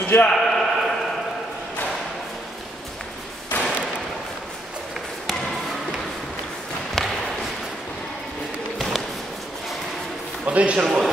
Суддя! Один червоний.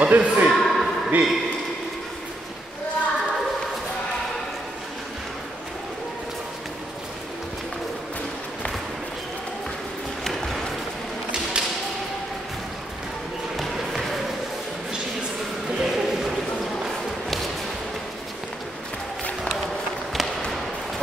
Один синій. Бій.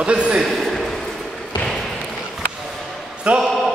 Один синій. Стоп!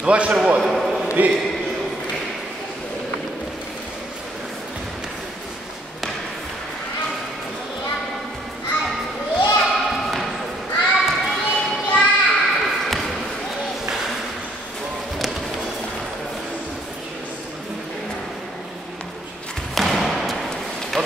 Два червоні. Бій.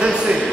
Один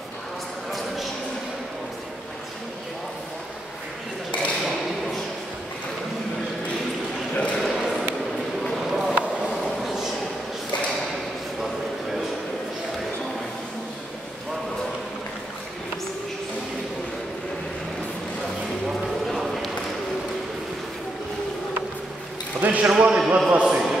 Один червоний, два два синій.